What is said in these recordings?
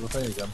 the thing again.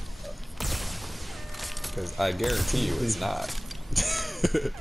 Because I guarantee you it's not.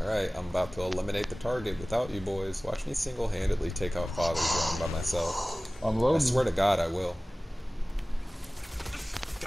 Alright, I'm about to eliminate the target without you boys. Watch me single-handedly take out Father Drone by myself. I'm I swear to God I will.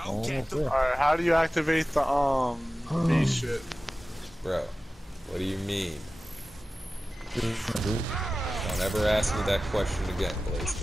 Oh. Alright, how do you activate the, um, beast shit? Bro, what do you mean? Don't ever ask me that question again, Blaze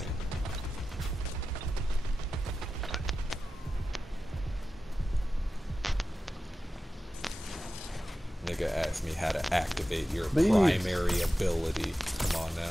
King. Nigga asked me how to activate your Please. primary ability. Come on now.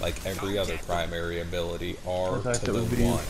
Like every other primary ability, R to the one.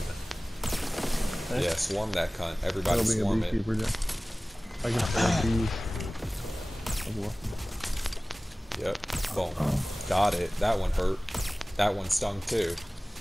Okay. Yeah, swarm that cunt. Everybody That'll swarm it. beekeeper, I can play bees. Yep. Boom. Got it. That one hurt. That one stung too.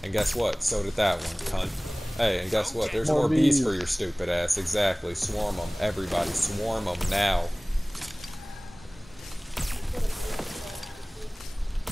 And guess what? So did that one, cunt. Hey, and guess what? There's More more bees bees. for your stupid ass. Exactly. Swarm them. Everybody, swarm them now.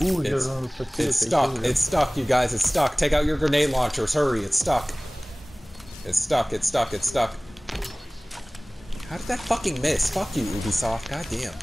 Ooh, It's- there's another fifty. It's stuck. here we go. It's stuck, you guys. It's stuck. Take out your grenade launchers. Hurry. It's stuck. It's stuck. It's stuck. It's stuck. How did that fucking miss? Fuck you, Ubisoft. God damn.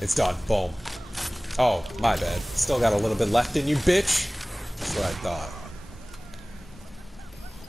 It's done. Boom. Oh, my bad. Still got a little bit left in you, bitch. That's what I thought.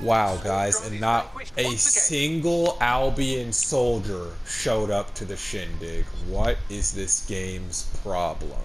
Wow, guys, and not a single Albion soldier showed up to the shindig. What is this game's problem?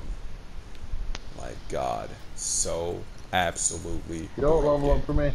My god, so absolutely. Yo, level broken. up for me.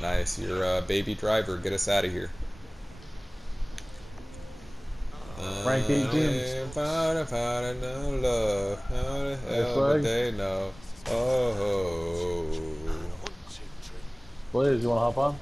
Nice, you're a baby driver. Get us out of here. Rank 18. I'm found, found no love. How the hell would they know? Oh. Blaze, you wanna hop on?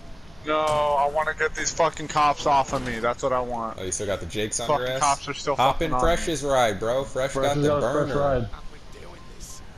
No, I want to get these fucking cops off of me. That's what I want. Oh, you still got the jakes on your ass? cops are still Hop fucking in on Fresh's ride, bro. Fresh, Fresh got has the got a fresh burner. ride.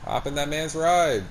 Hop in that man's ride.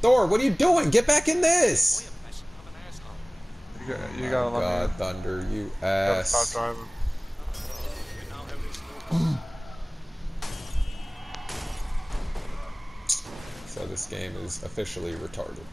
Thor, what are you doing? Get back in this! me. You, got, you oh gotta let God, me. Thunder, you ass. Stop driving. So this game is officially retarded.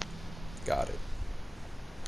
Got it.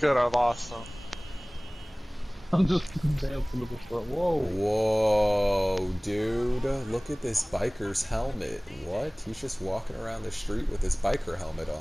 Good, I lost them. I'm just dancing to the front. Whoa. Whoa, dude. Look at this biker's helmet. What? He's just walking around the street with his biker helmet on.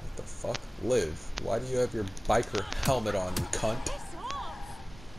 What the fuck? Live. Why do you have your biker helmet on, you cunt?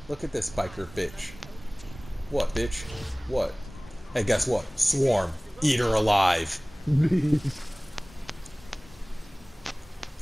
Look at this biker bitch. What, bitch? What? Hey, guess what? Swarm. Eat her alive.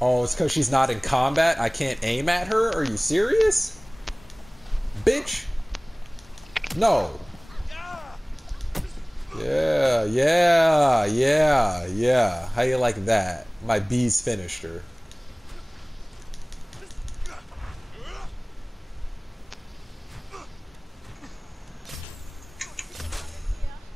Oh, it's because she's not in combat? I can't aim at her? Are you serious? Bitch? No. Yeah, yeah, yeah, yeah. How you like that? My bees finished her.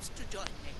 Who to join me?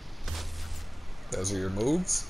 Those are your moves?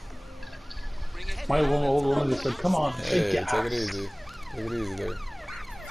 My woman, old woman just said, "Come on, Hey, take take it." it easy. Take it easy there.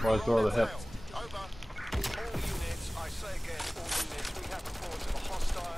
Well, I throw the hip.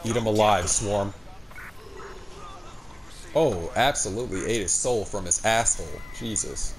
Eat him alive, Swarm. Oh, absolutely ate his soul from his asshole. Jesus.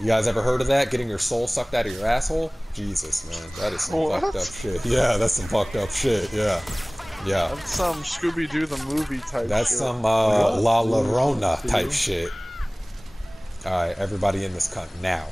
You guys ever heard of that? Getting your soul sucked out of your asshole? Jesus, man. That is some What? fucked up shit. Yeah, that's some fucked up shit. Yeah. Yeah. That's some Scooby Doo the movie type. That's shit. some uh, What? La Llorona Scooby-Doo. type shit. Alright, everybody in this cunt now.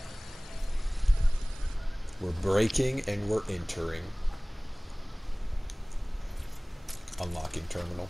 We're breaking and we're entering. Unlocking terminal.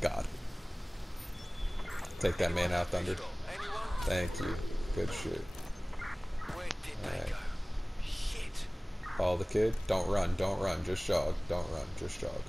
God. Take that man out, Thunder. Thank you. Good shit. Alright. Follow the kid. Don't run, don't run. Just jog. Don't run, just jog.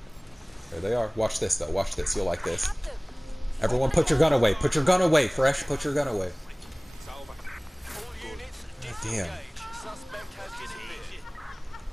There they are. Watch this, though. Watch this. You'll like this. Everyone put your gun away. Put your gun away, Fresh. Put your gun away. God damn.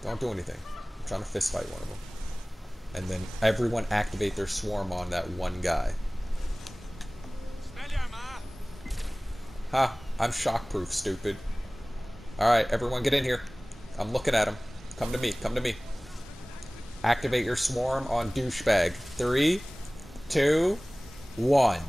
Don't do anything. I'm trying to fist fight one of them. And then everyone activate their swarm on that one guy. Ha! I'm shockproof, stupid. Alright, everyone get in here. I'm looking at him. Come to me, come to me. Activate your swarm on douchebag. Three, two, one.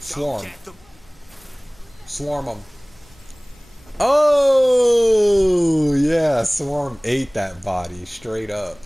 Swarm. Swarm them. Oh, yeah. Swarm ate that body straight up.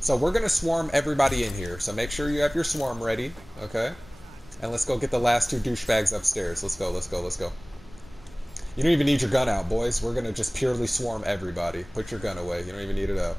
So we're going to swarm everybody in here. So make sure you have your swarm ready. Okay? And let's go get the last two douchebags upstairs. Let's go, let's go, let's go. You don't even need your gun out, boys. We're going to just purely swarm everybody. Put your gun away. You don't even need it out.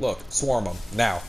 Look, swarm them. Now.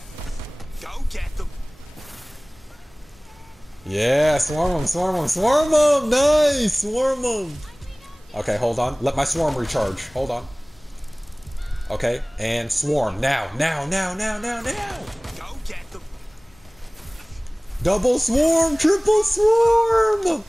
Go get them. Yeah, swarm them, swarm them, swarm them! Nice! Swarm them! Okay, hold on. Let my swarm recharge. Hold on. Okay, and swarm. Now, now, now, now, now, now! Go get them. Double swarm! Triple swarm!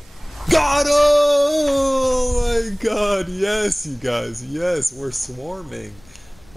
Got him! Oh my god, yes, you guys. Yes, we're swarming.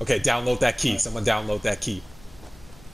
Okay, download that key. Someone download that key.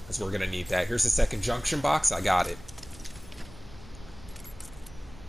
Because we're gonna need that. Here's the second junction box. I got it.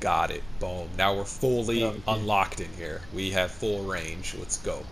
Got it. Boom. Now we're fully okay. unlocked in here. We have full range. Let's go.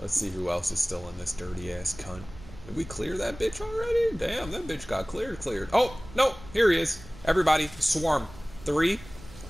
Let's see who else is still in this dirty ass cunt. Did we clear that bitch already? Damn, that bitch got cleared, cleared. Oh, no, here he is. Everybody, swarm. Three,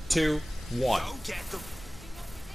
two, one. Get.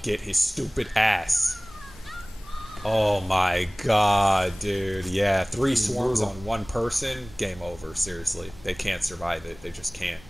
Get his stupid ass. Oh my god, dude. Yeah, three swarms on one person. Game over, seriously. They can't survive it. They just can't.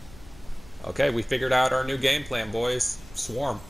Okay, we figured out our new game plan, boys. Swarm.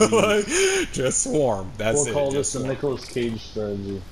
Like, hmm. just swarm. That's We'll it. call just this the swarm. Nicolas Cage strategy.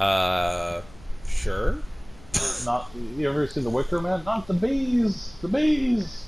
Uh, sure. Not you ever seen the Wicker Man? Not the bees, the bees.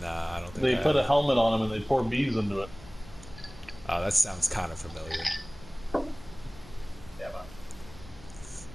Nah, I don't think They I put a helmet on him and they pour bees into it. Oh, that sounds kind of familiar. Yeah, man.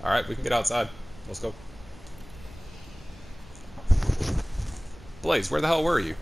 All right, we can get outside. Let's go. Blaze, where the hell were you?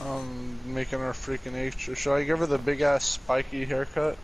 Um, making her freaking H. Should I give her the big ass spiky haircut?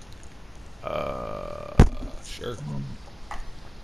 Uh, sure.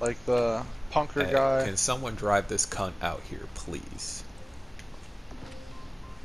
Like the punker Hey, guy? Can someone drive this cunt out here, please?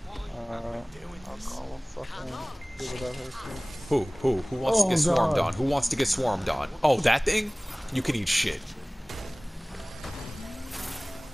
Uh, I'll call a fucking. give her that haircut. Who? Who? Who wants to Oh, get swarmed God. on? Who wants to get swarmed on? Oh, that thing? You can eat shit.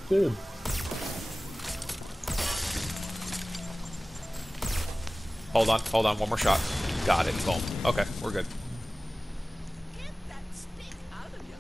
Dude. Hold on, hold on, one more shot. Got it. Boom. Okay, we're good. Get that stick out of your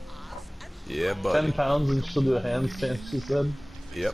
Yeah, Ten pounds and she'll do a handstand, she said. Yep.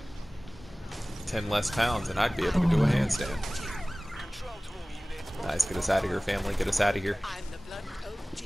Ten less pounds and I'd be able to do a handstand. control to all units. Nice, get us out of here, family. Get us out of here. I'm the blood OG.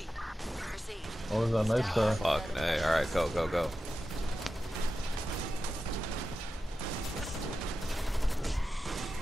Proceed. What was that nice uh Fucking hey, alright, go, go, go.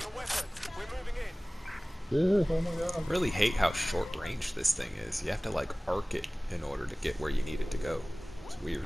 The weapons. We're moving in. Dude, oh my god. I really hate how short range this thing is. You have to like arc it in order to get where you need it to go. It's weird.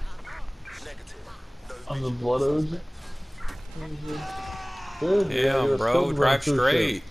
Negative. I'm the blood OG. Dude, yeah, Damn, you're bro, drive straight.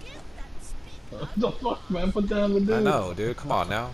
Get that stick. shit. the fuck, man? Put down the dude. I know, dude. Come on now.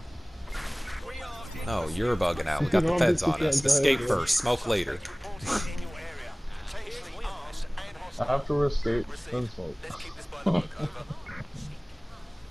We are in No, you're bugging out. We got the feds on us. Escape first, smoke later. reported in your area. Potentially armed and hostile. After we escape, then smoke. Let's keep this blood work over.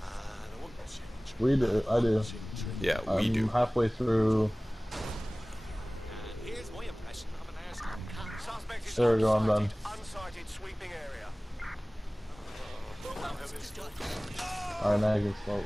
Uh, We do, I do. Yeah, we I'm do. halfway through. Here's my impression of an airstrike. Suspect is There we go, I'm done. Unsighted sweeping area. Alright, now I can smoke.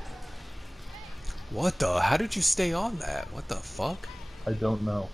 What the? How did you stay on that? What the fuck? I don't know.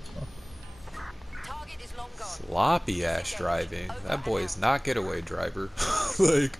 Target is long gone. Sloppy ass driving. That boy is not getaway driver. like,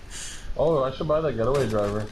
Oh, I should buy that getaway driver.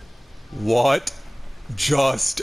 what just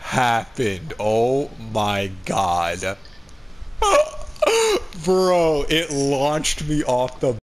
happened? Oh my god. Bro, it launched me off the